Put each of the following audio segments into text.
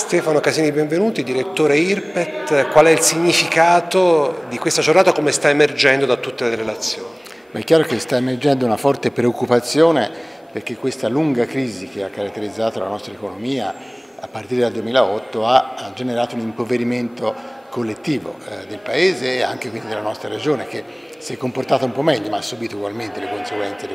Stefano Casini, benvenuti, direttore IRPET. Qual è il significato di questa giornata, come sta emergendo da tutte le relazioni? Beh, è chiaro che sta emergendo una forte preoccupazione perché questa lunga crisi che ha caratterizzato la nostra economia a partire dal 2008 ha, generato un impoverimento collettivo eh, del Paese e anche quindi della nostra regione che si è comportata un po' meglio ma ha subito ugualmente le conseguenze di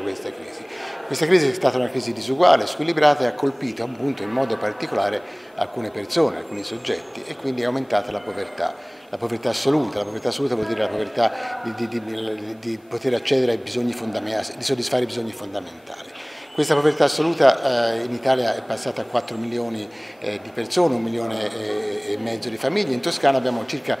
questa crisi. Questa crisi è stata una crisi disuguale, squilibrata e ha colpito appunto in modo particolare alcune persone, alcuni soggetti e quindi è aumentata la povertà, la povertà assoluta, la povertà assoluta vuol dire la povertà di, di, di, di poter accedere ai bisogni fondamentali, di soddisfare i bisogni fondamentali. Questa povertà assoluta eh, in Italia è passata a 4 milioni eh, di persone, un milione e mezzo di famiglie, in Toscana abbiamo circa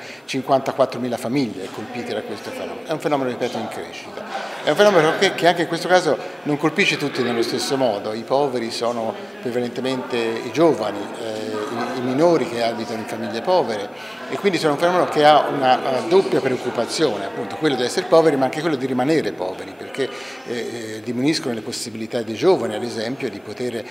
54 mila famiglie colpite da questo fenomeno, è un fenomeno ripeto in crescita, è un fenomeno che, che anche in questo caso non colpisce tutti nello stesso modo, i poveri sono prevalentemente i giovani, eh, i, minori che abitano in famiglie povere e quindi sono un fenomeno che ha una, una doppia preoccupazione, appunto quello di essere poveri ma anche quello di rimanere poveri perché eh, eh, diminuiscono le possibilità dei giovani ad esempio di poter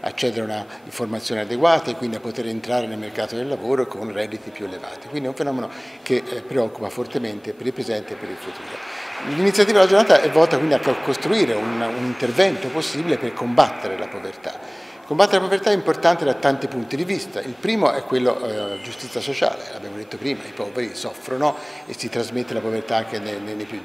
accedere a una informazione adeguata e quindi a poter entrare nel mercato del lavoro con redditi più elevati. Quindi è un fenomeno che eh, preoccupa fortemente per il presente e per il futuro. L'iniziativa della giornata è volta quindi a costruire un, un intervento possibile per combattere la povertà Combattere la povertà è importante da tanti punti di vista. Il primo è quello eh, giustizia sociale, l'abbiamo detto prima, i poveri soffrono e si trasmette la povertà anche nei, nei, nei più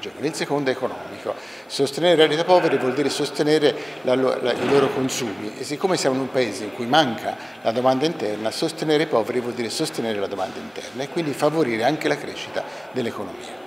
giovani. Il secondo è economico. Sostenere redditi dei poveri vuol dire sostenere la, la, i loro consumi e siccome siamo in un paese in cui manca la domanda interna, sostenere i poveri vuol dire sostenere la domanda interna e quindi favorire anche la crescita dell'economia.